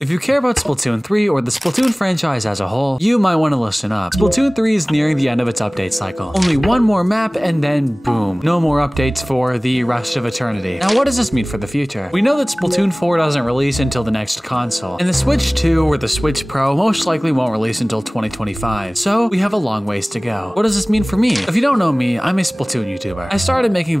If you care about Splatoon 3 or the Splatoon franchise as a whole, you might want to listen up. Splatoon 3 is nearing the end of its update cycle. Only one more map and then boom, no more updates for the rest of eternity. Now what does this mean for the future? We know that Splatoon 4 doesn't release until the next console, and the Switch 2 or the Switch Pro most likely won't release until 2025, so we have a long ways to go. What does this mean for me? If you don't know me, I'm a Splatoon YouTuber. I started making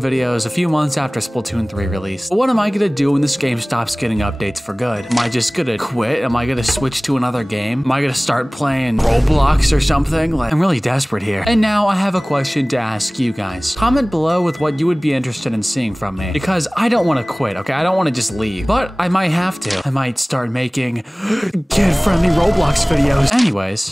videos a few months after Splatoon 3 released. But what am I gonna do when this game stops getting updates for good? Am I just gonna quit? Am I gonna switch to another game? Am I gonna start playing Roblox or something? Like, I'm really desperate here. And now I have a question to ask you guys. Comment below with what you would be interested in seeing from me. Because I don't wanna quit, okay? I don't wanna just leave. But I might have to. I might start making kid-friendly Roblox videos. Anyways,